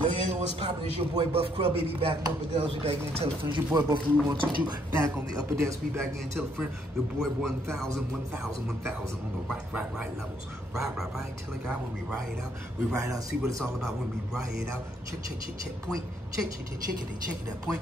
Man, what's poppin'? It's your boy Buff Krub, baby, back on Upper Dells. We back in tell a friend. Your boy Buff Blue 122, back on the Upper Dells. We back in tell a friend. Your boy 1000, 1000, 1000 on the right, right, right levels. Right, right, right. Tell a guy when we ride out. We ride out, see what it's all about when we ride out. Check, check, check, check, point. Check, check, check, check it, check it, that point.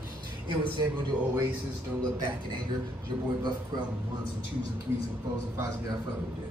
And what's saying on your Oasis, don't look back in anger. Your boy Buff Krub, ones and twos and threes and fours and fives. We got fun with it.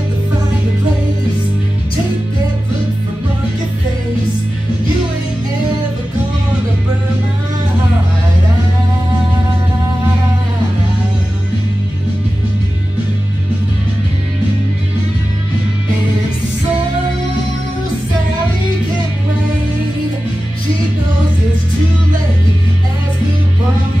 She knows it's too late as we walk.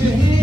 to him.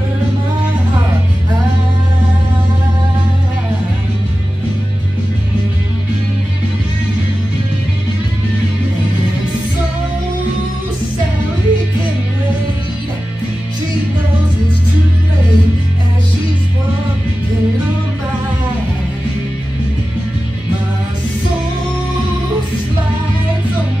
These lights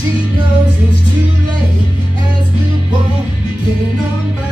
She knows it's too late as we walk walking on by.